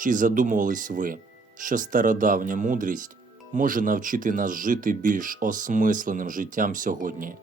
Чи задумувались ви, що стародавня мудрість може навчити нас жити більш осмисленим життям сьогодні?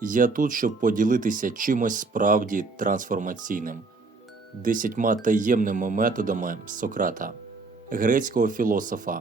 Я тут, щоб поділитися чимось справді трансформаційним, десятьма таємними методами Сократа, грецького філософа,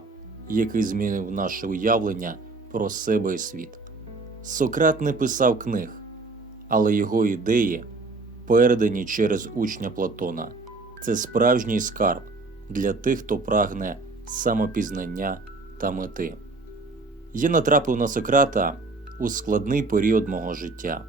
який змінив наше уявлення про себе і світ. Сократ не писав книг, але його ідеї, передані через учня Платона, це справжній скарб для тих, хто прагне самопізнання та мети. Я натрапив на Сократа у складний період мого життя.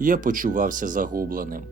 Я почувався загубленим,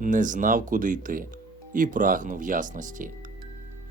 не знав, куди йти, і прагнув ясності.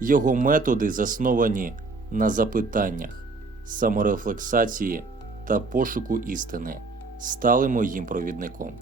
Його методи засновані на запитаннях, саморефлексації та пошуку істини, стали моїм провідником.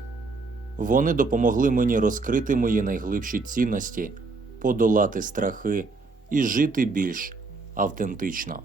Вони допомогли мені розкрити мої найглибші цінності, подолати страхи і жити більш автентично.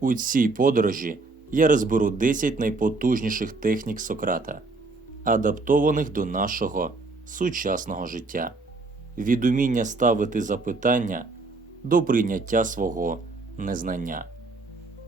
У цій подорожі я розберу 10 найпотужніших технік Сократа, адаптованих до нашого сучасного життя, від уміння ставити запитання до прийняття свого незнання.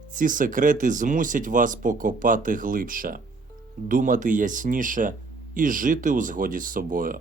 Ці секрети змусять вас покопати глибше, думати ясніше і жити у згоді з собою.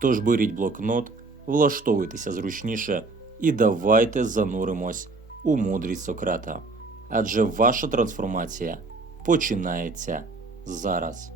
Тож беріть блокнот, влаштовуйтеся зручніше і давайте зануримось у мудрість Сократа. Адже ваша трансформація починається зараз.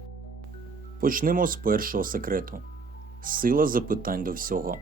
Почнемо з першого секрету сила запитань до всього.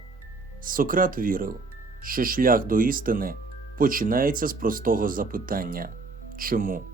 Сократ вірив, що шлях до істини починається з простого запитання чому?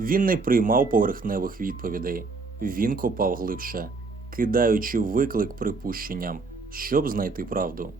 Він не приймав поверхневих відповідей, він копав глибше, кидаючи виклик припущенням, щоб знайти правду.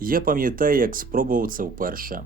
Я пам'ятаю, як спробував це вперше.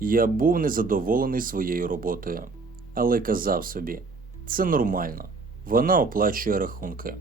Я був незадоволений своєю роботою, але казав собі, це нормально, вона оплачує рахунки.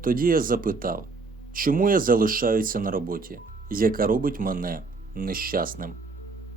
Тоді я запитав, чому я залишаюся на роботі, яка робить мене нещасним.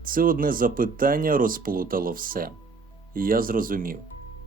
Це одне запитання розплутало все. І я зрозумів,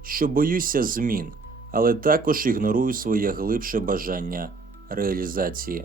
що боюся змін, але також ігнорую своє глибше бажання реалізації.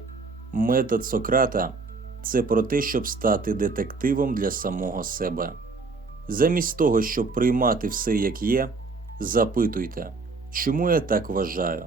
Метод Сократа це про те, щоб стати детективом для самого себе. Замість того, щоб приймати все як є, запитуйте, чому я так вважаю,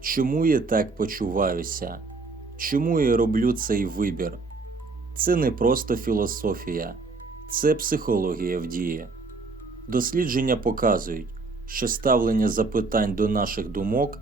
чому я так почуваюся, чому я роблю цей вибір. Це не просто філософія, це психологія в дії. Дослідження показують, що ставлення запитань до наших думок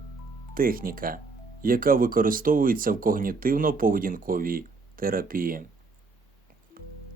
техніка, яка використовується в когнітивно-поведінковій терапії,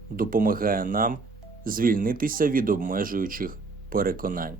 допомагає нам звільнитися від обмежуючих переконань.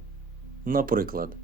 Наприклад,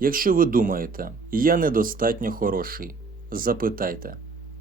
якщо ви думаєте, я недостатньо хороший, запитайте,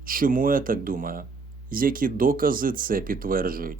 чому я так думаю, які докази це підтверджують,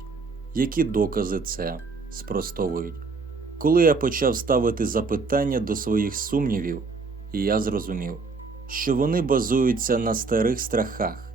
які докази це спростовують. Коли я почав ставити запитання до своїх сумнівів, я зрозумів, що вони базуються на старих страхах,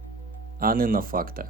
а не на фактах.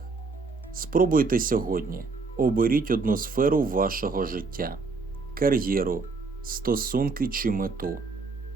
Спробуйте сьогодні оберіть одну сферу вашого життя, кар'єру, стосунки чи мету,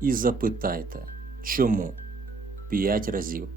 і запитайте, чому? П'ять разів.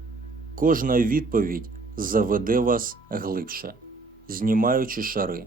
Кожна відповідь заведе вас глибше, знімаючи шари,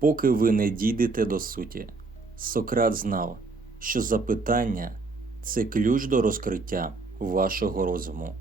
поки ви не дійдете до суті. Сократ знав, що запитання це ключ до розкриття вашого розуму.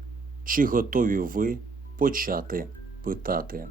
Чи готові ви почати питати?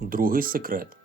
Другий секрет.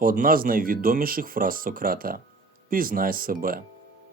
Одна з найвідоміших фраз Сократа Пізнай себе.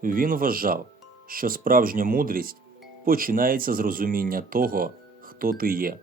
Він вважав, що справжня мудрість починається з розуміння того, хто ти є,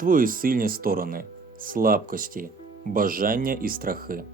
твої сильні сторони, слабкості, бажання і страхи.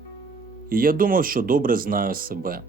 І я думав, що добре знаю себе.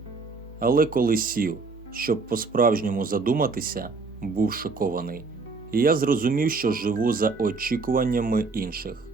Але коли сів, щоб по-справжньому задуматися, був шокований, і я зрозумів, що живу за очікуваннями інших,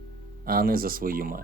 а не за своїми.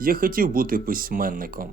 Я хотів бути письменником,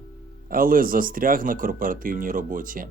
але застряг на корпоративній роботі,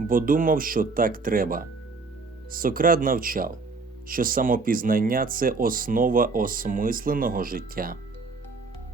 бо думав, що так треба. Сократ навчав, що самопізнання це основа осмисленого життя.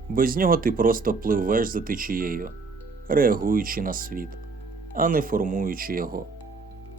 Без нього ти просто пливеш за течією, реагуючи на світ, а не формуючи його.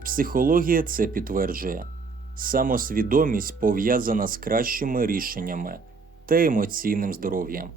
Психологія це підтверджує. Самосвідомість пов'язана з кращими рішеннями та емоційним здоров'ям.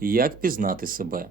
Як пізнати себе?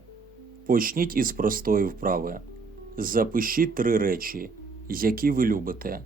Почніть із простої вправи. Запишіть три речі, які ви любите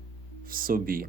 в собі,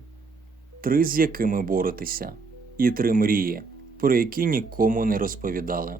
три з якими боретеся, і три мрії, про які нікому не розповідали.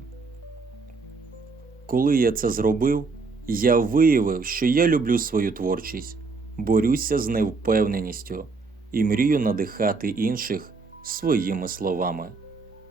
Коли я це зробив, я виявив, що я люблю свою творчість, борюся з невпевненістю і мрію надихати інших своїми словами.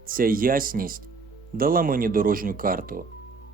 Ця ясність дала мені дорожню карту,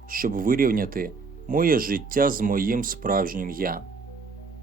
щоб вирівняти моє життя з моїм справжнім я.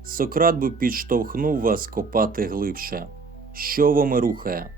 Сократ би підштовхнув вас копати глибше, що вами рухає,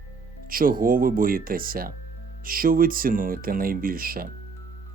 чого ви боїтеся, що ви цінуєте найбільше.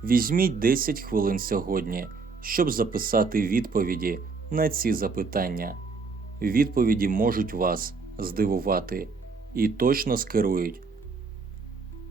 Візьміть 10 хвилин сьогодні, щоб записати відповіді на ці запитання. Відповіді можуть вас здивувати і точно скерують.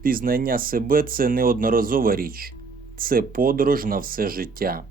Пізнання себе це не одноразова річ, це подорож на все життя.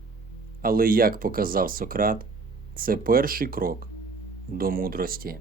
Але, як показав Сократ, це перший крок до мудрості.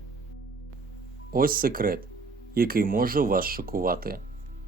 Ось секрет, який може вас шокувати.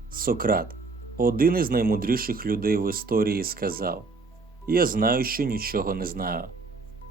Сократ, один із наймудріших людей в історії, сказав: Я знаю, що нічого не знаю.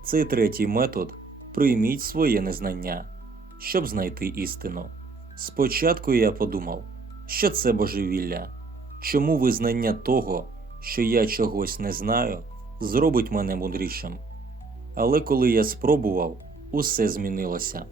Цей третій метод прийміть своє незнання, щоб знайти істину. Спочатку я подумав, що це божевілля, чому визнання того, що я чогось не знаю, зробить мене мудрішим. Але коли я спробував, усе змінилося.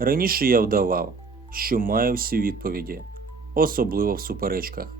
Раніше я вдавав, що маю всі відповіді, особливо в суперечках.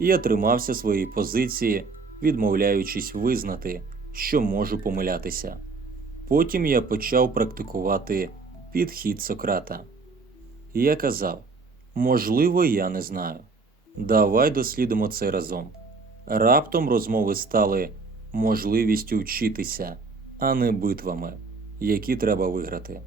Я тримався своєї позиції, відмовляючись визнати, що можу помилятися. Потім я почав практикувати підхід Сократа. Я казав: можливо, я не знаю. Давай дослідимо це разом. Раптом розмови стали можливістю вчитися, а не битвами, які треба виграти.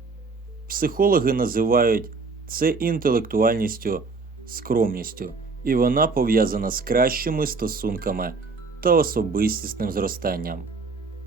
Психологи називають це інтелектуальністю, скромністю, і вона пов'язана з кращими стосунками та особистісним зростанням,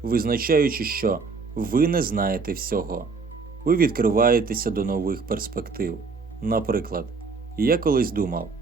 визначаючи, що ви не знаєте всього, ви відкриваєтеся до нових перспектив. Наприклад, я колись думав,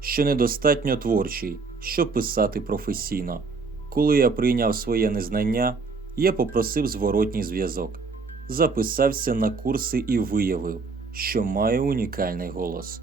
що недостатньо творчий, щоб писати професійно. Коли я прийняв своє незнання, я попросив зворотній зв'язок, записався на курси і виявив, що маю унікальний голос.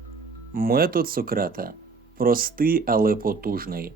Метод Сократа простий, але потужний.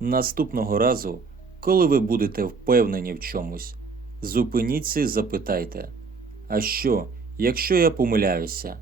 Наступного разу, коли ви будете впевнені в чомусь, зупиніться і запитайте: А що, якщо я помиляюся?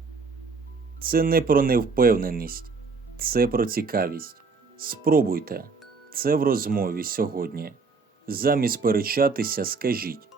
Це не про невпевненість, це про цікавість. Спробуйте це в розмові сьогодні. Замість сперечатися, скажіть: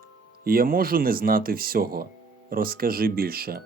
Я можу не знати всього. Розкажи більше.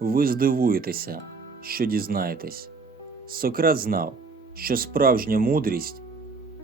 Ви здивуєтеся, що дізнаєтесь. Сократ знав, що справжня мудрість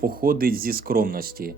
походить зі скромності,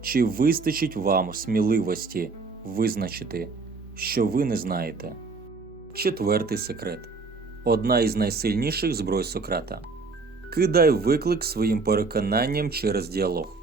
чи вистачить вам сміливості визначити, що ви не знаєте. Четвертий секрет одна із найсильніших зброй Сократа. Кидай виклик своїм переконанням через діалог.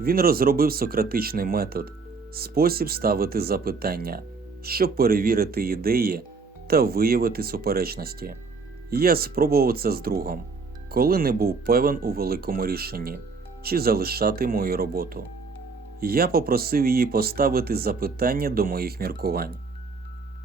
Він розробив сократичний метод, спосіб ставити запитання, щоб перевірити ідеї та виявити суперечності. Я спробував це з другом, коли не був певен у великому рішенні чи залишати мою роботу. Я попросив її поставити запитання до моїх міркувань.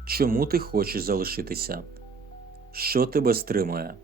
Чому ти хочеш залишитися? Що тебе стримує?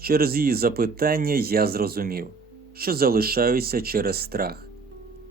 Через її запитання я зрозумів, що залишаюся через страх,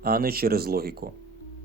а не через логіку.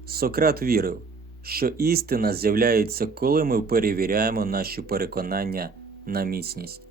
Сократ вірив, що істина з'являється, коли ми перевіряємо наші переконання на міцність.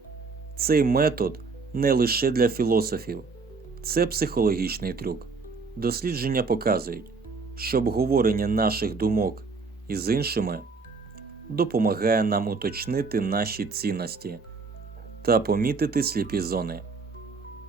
Цей метод не лише для філософів, це психологічний трюк. Дослідження показують, що обговорення наших думок із іншими допомагає нам уточнити наші цінності та помітити сліпі зони.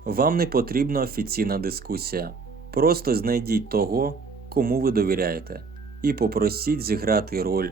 Вам не потрібна офіційна дискусія. Просто знайдіть того, кому ви довіряєте, і попросіть зіграти роль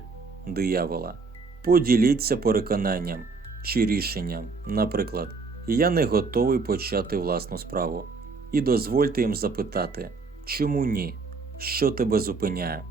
диявола. Поділіться переконанням чи рішенням, наприклад, я не готовий почати власну справу, і дозвольте їм запитати, чому ні, що тебе зупиняє.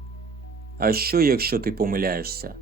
А що, якщо ти помиляєшся?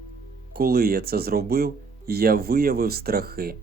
Коли я це зробив, я виявив страхи,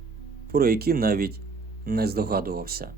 про які навіть не здогадувався.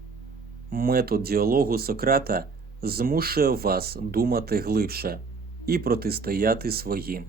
Метод діалогу Сократа змушує вас думати глибше і протистояти своїм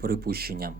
припущенням.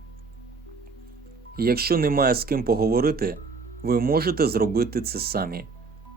Якщо немає з ким поговорити, ви можете зробити це самі.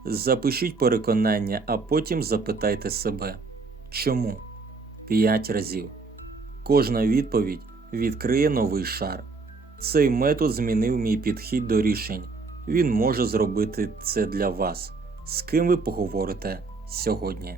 Запишіть переконання, а потім запитайте себе чому? П'ять разів. Кожна відповідь відкриє новий шар. Цей метод змінив мій підхід до рішень. Він може зробити це для вас. З ким ви поговорите сьогодні.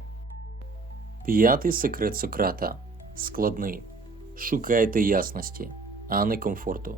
П'ятий секрет Сократа складний. Шукайте ясності, а не комфорту.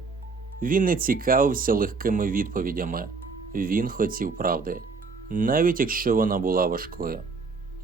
Він не цікавився легкими відповідями, він хотів правди, навіть якщо вона була важкою.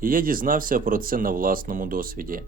І я дізнався про це на власному досвіді.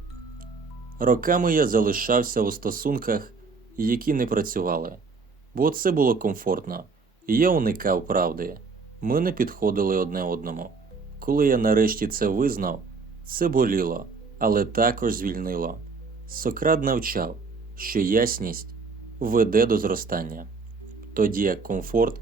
Роками я залишався у стосунках, які не працювали, бо це було комфортно, і я уникав правди. Ми не підходили одне одному. Коли я нарешті це визнав, це боліло, але також звільнило. Сократ навчав, що ясність веде до зростання, тоді як комфорт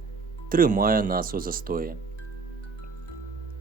тримає нас у застої.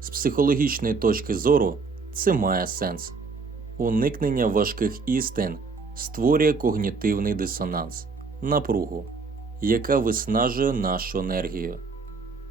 З психологічної точки зору це має сенс. Уникнення важких істин створює когнітивний дисонанс, напругу, яка виснажує нашу енергію.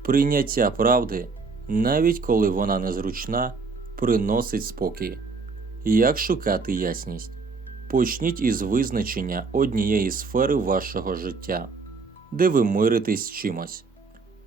Прийняття правди, навіть коли вона незручна, приносить спокій. Як шукати ясність? Почніть із визначення однієї сфери вашого життя, де ви миритесь з чимось.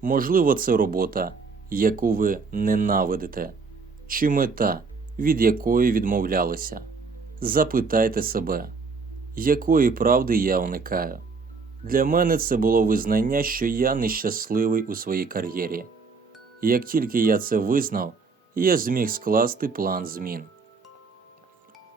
Можливо, це робота, яку ви ненавидите, чи мета, від якої відмовлялися. Запитайте себе, якої правди я уникаю. Для мене це було визнання, що я нещасливий у своїй кар'єрі. Як тільки я це визнав, я зміг скласти план змін.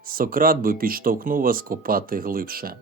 Сократ би підштовхнув вас копати глибше.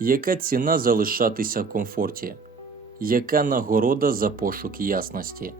Яка ціна залишатися в комфорті? Яка нагорода за пошук ясності?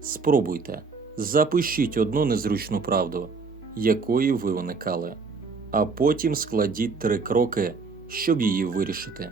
Спробуйте, запишіть одну незручну правду, якої ви уникали, а потім складіть три кроки, щоб її вирішити.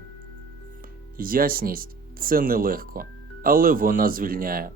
Ясність це нелегко, але вона звільняє.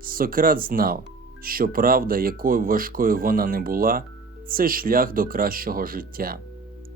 Сократ знав, що правда, якою важкою вона не була, це шлях до кращого життя.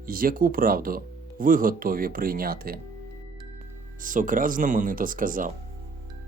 Яку правду ви готові прийняти? Сократ знаменито сказав: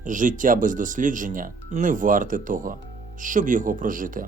Життя без дослідження не варте того, щоб його прожити.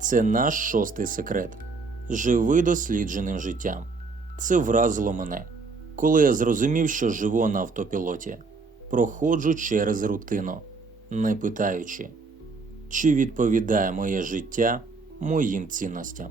Це наш шостий секрет. Живи дослідженим життям. Це вразило мене, коли я зрозумів, що живу на автопілоті, проходжу через рутину, не питаючи, чи відповідає моє життя моїм цінностям.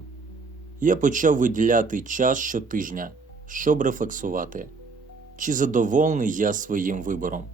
Я почав виділяти час щотижня, щоб рефлексувати, чи задоволений я своїм вибором,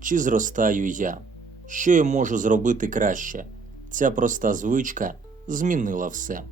чи зростаю я, що я можу зробити краще. Ця проста звичка змінила все.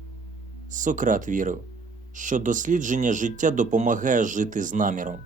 Сократ вірив, що дослідження життя допомагає жити з наміром.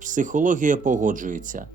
Психологія погоджується,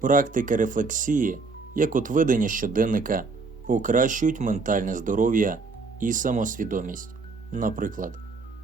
практика рефлексії, як от ведення щоденника, покращують ментальне здоров'я і самосвідомість. Наприклад,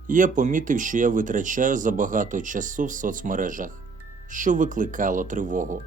я помітив, що я витрачаю забагато часу в соцмережах, що викликало тривогу.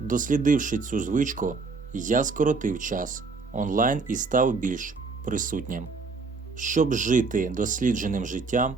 Дослідивши цю звичку, я скоротив час онлайн і став більш присутнім. Щоб жити дослідженим життям,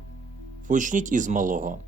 почніть із малого.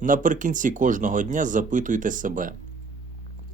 Наприкінці кожного дня запитуйте себе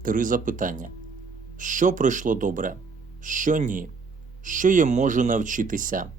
три запитання: що пройшло добре, що ні, що я можу навчитися.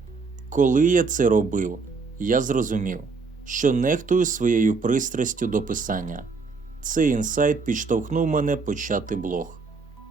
Коли я це робив, я зрозумів, що нехтую своєю пристрастю до писання. Цей інсайт підштовхнув мене почати блог,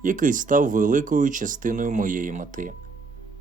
який став великою частиною моєї мети.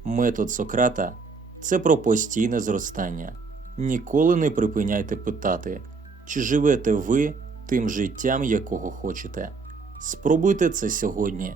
Метод Сократа це про постійне зростання. Ніколи не припиняйте питати, чи живете ви тим життям, якого хочете. Спробуйте це сьогодні.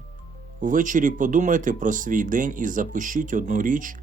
Ввечері подумайте про свій день і запишіть одну річ,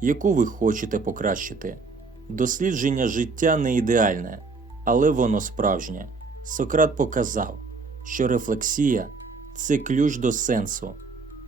яку ви хочете покращити. Дослідження життя не ідеальне, але воно справжнє. Сократ показав, що рефлексія це ключ до сенсу.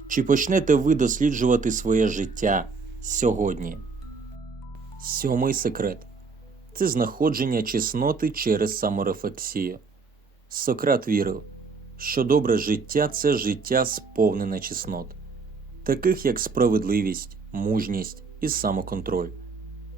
Чи почнете ви досліджувати своє життя сьогодні? Сьомий секрет це знаходження чесноти через саморефлексію. Сократ вірив, що добре життя це життя сповнене чеснот, таких як справедливість, мужність і самоконтроль.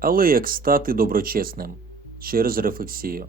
Але як стати доброчесним через рефлексію.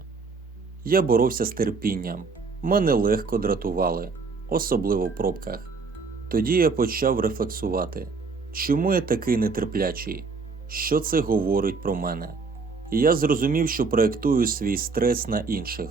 Я боровся з терпінням, мене легко дратували, особливо в пробках. Тоді я почав рефлексувати, чому я такий нетерплячий, що це говорить про мене. І я зрозумів, що проєктую свій стрес на інших.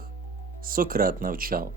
Сократ навчав,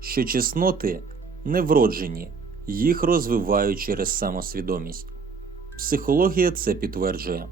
що чесноти не вроджені, їх розвивають через самосвідомість. Психологія це підтверджує.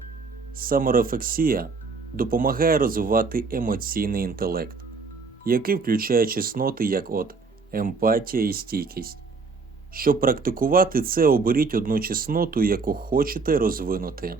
Саморефлексія допомагає розвивати емоційний інтелект, який включає чесноти як от емпатія і стійкість. Щоб практикувати це, оберіть одну чесноту, яку хочете розвинути,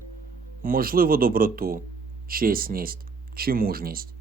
можливо, доброту, чесність чи мужність.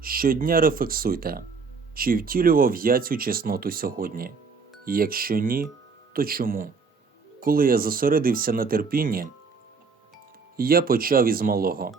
Щодня рефлексуйте, чи втілював я цю чесноту сьогодні. Якщо ні, то чому? Коли я зосередився на терпінні, я почав із малого,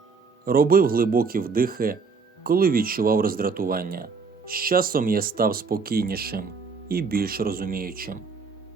робив глибокі вдихи, коли відчував роздратування. З часом я став спокійнішим і більш розуміючим.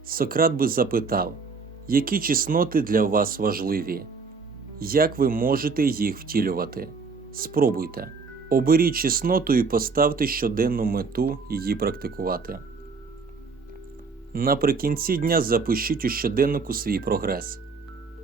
Сократ би запитав, які чесноти для вас важливі, як ви можете їх втілювати? Спробуйте. Оберіть чесноту і поставте щоденну мету її практикувати. Наприкінці дня запишіть у щоденнику свій прогрес.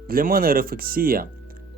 Для мене рефлексія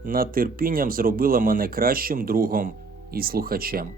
над терпінням зробила мене кращим другом і слухачем.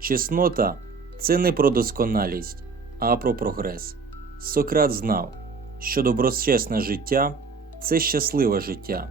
Чеснота це не про досконалість, а про прогрес. Сократ знав, що доброчесне життя це щасливе життя,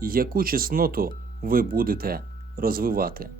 яку чесноту ви будете розвивати.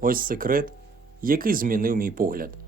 Ось секрет, який змінив мій погляд.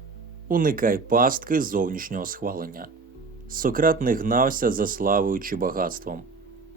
Уникай пастки зовнішнього схвалення. Сократ не гнався за славою чи багатством.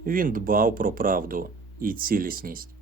Він дбав про правду і цілісність.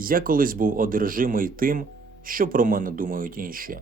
Я колись був одержимий тим, що про мене думають інші.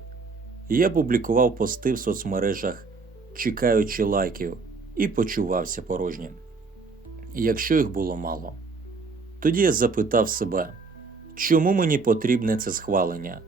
Я публікував пости в соцмережах, чекаючи лайків, і почувався порожнім. Якщо їх було мало. Тоді я запитав себе, чому мені потрібне це схвалення?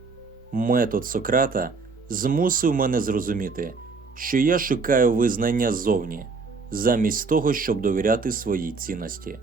Метод Сократа змусив мене зрозуміти, що я шукаю визнання ззовні, замість того, щоб довіряти своїй цінності.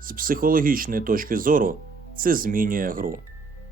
З психологічної точки зору це змінює гру.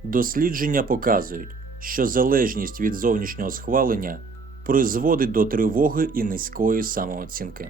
Дослідження показують, що залежність від зовнішнього схвалення призводить до тривоги і низької самооцінки.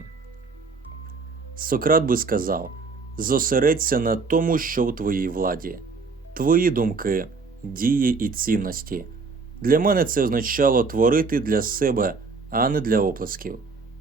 Сократ би сказав: зосередься на тому, що в твоїй владі, твої думки, дії і цінності. Для мене це означало творити для себе, а не для оплесків.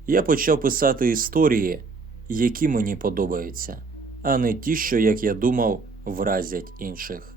Я почав писати історії, які мені подобаються, а не ті, що, як я думав, вразять інших.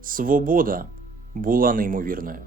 Свобода була неймовірною.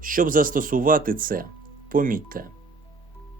Щоб застосувати це, помітьте,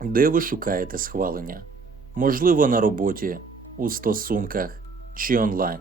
де ви шукаєте схвалення, можливо, на роботі, у стосунках чи онлайн.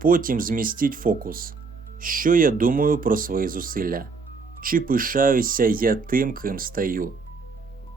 Потім змістіть фокус, що я думаю про свої зусилля, чи пишаюся я тим, ким стаю.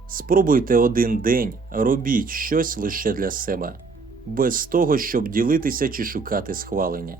Спробуйте один день, робіть щось лише для себе, без того, щоб ділитися чи шукати схвалення.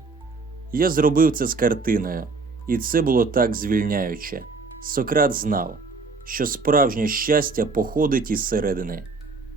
Я зробив це з картиною, і це було так звільняюче. Сократ знав, що справжнє щастя походить із середини.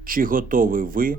Чи готові ви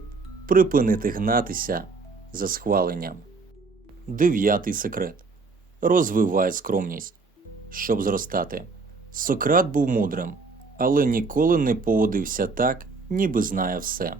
припинити гнатися за схваленням? Дев'ятий секрет. Розвивай скромність, щоб зростати. Сократ був мудрим, але ніколи не поводився так, ніби знає все.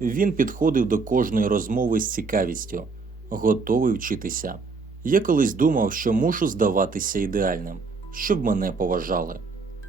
Він підходив до кожної розмови з цікавістю, готовий вчитися. Я колись думав, що мушу здаватися ідеальним, щоб мене поважали.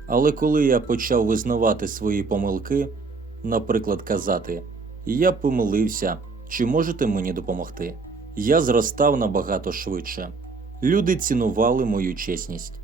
Але коли я почав визнавати свої помилки, наприклад, казати Я помилився, чи можете мені допомогти, я зростав набагато швидше. Люди цінували мою чесність,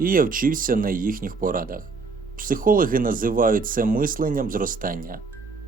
і я вчився на їхніх порадах. Психологи називають це мисленням зростання.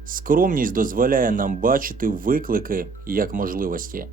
Скромність дозволяє нам бачити виклики як можливості.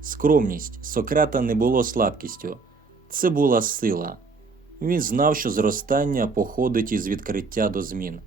Скромність Сократа не було слабкістю, це була сила. Він знав, що зростання походить із відкриття до змін.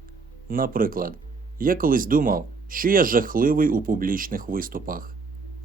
Наприклад, я колись думав, що я жахливий у публічних виступах.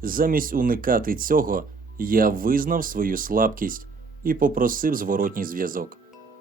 Замість уникати цього, я визнав свою слабкість і попросив зворотній зв'язок.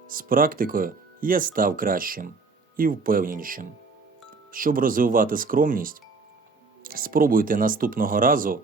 З практикою я став кращим і впевненішим. Щоб розвивати скромність, Спробуйте наступного разу,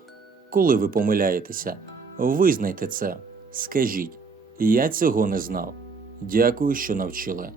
коли ви помиляєтеся, визнайте це, скажіть, я цього не знав. Дякую, що навчили.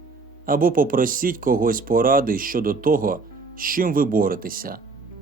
Або попросіть когось поради щодо того, з чим ви боретеся.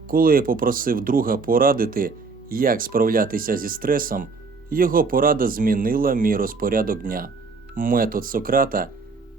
Коли я попросив друга порадити, як справлятися зі стресом, його порада змінила мій розпорядок дня. Метод Сократа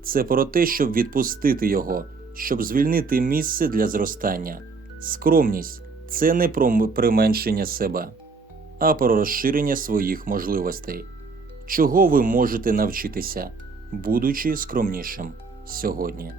це про те, щоб відпустити його, щоб звільнити місце для зростання. Скромність це не про применшення себе, а про розширення своїх можливостей. Чого ви можете навчитися, будучи скромнішим сьогодні?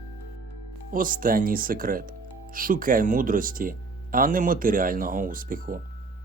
Останній секрет: шукай мудрості, а не матеріального успіху.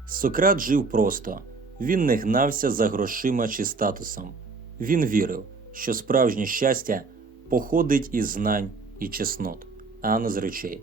Сократ жив просто, він не гнався за грошима чи статусом. Він вірив, що справжнє щастя походить із знань і чеснот, а не з речей.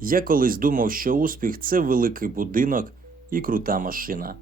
Я колись думав, що успіх це великий будинок і крута машина.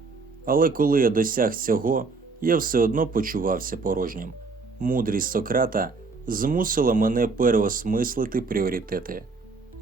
Але коли я досяг цього, я все одно почувався порожнім. Мудрість Сократа змусила мене переосмислити пріоритети.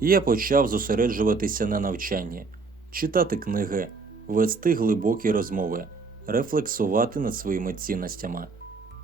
Я почав зосереджуватися на навчанні, читати книги, вести глибокі розмови, рефлексувати над своїми цінностями.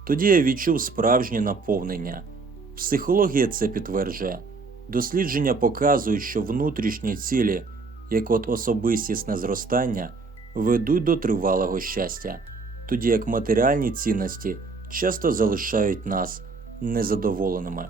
Тоді я відчув справжнє наповнення. Психологія це підтверджує. Дослідження показують, що внутрішні цілі, як от особистісне зростання, ведуть до тривалого щастя, тоді як матеріальні цінності часто залишають нас незадоволеними.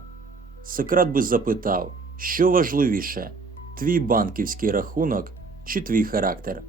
Сократ би запитав, що важливіше, твій банківський рахунок чи твій характер.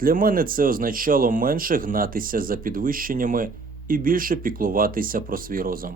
Для мене це означало менше гнатися за підвищеннями і більше піклуватися про свій розум.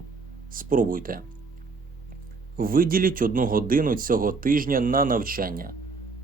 Спробуйте. Виділіть одну годину цього тижня на навчання.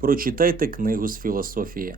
Прочитайте книгу з філософії,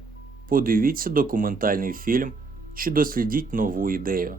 подивіться документальний фільм чи дослідіть нову ідею.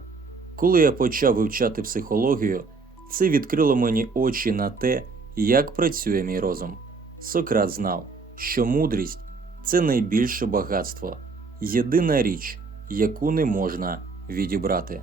Коли я почав вивчати психологію, це відкрило мені очі на те, як працює мій розум. Сократ знав, що мудрість це найбільше багатство, єдина річ, яку не можна відібрати.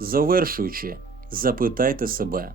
Завершуючи, запитайте себе,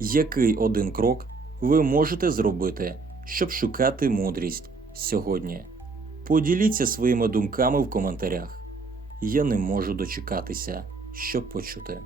який один крок ви можете зробити, щоб шукати мудрість сьогодні. Поділіться своїми думками в коментарях. Я не можу дочекатися, щоб почути.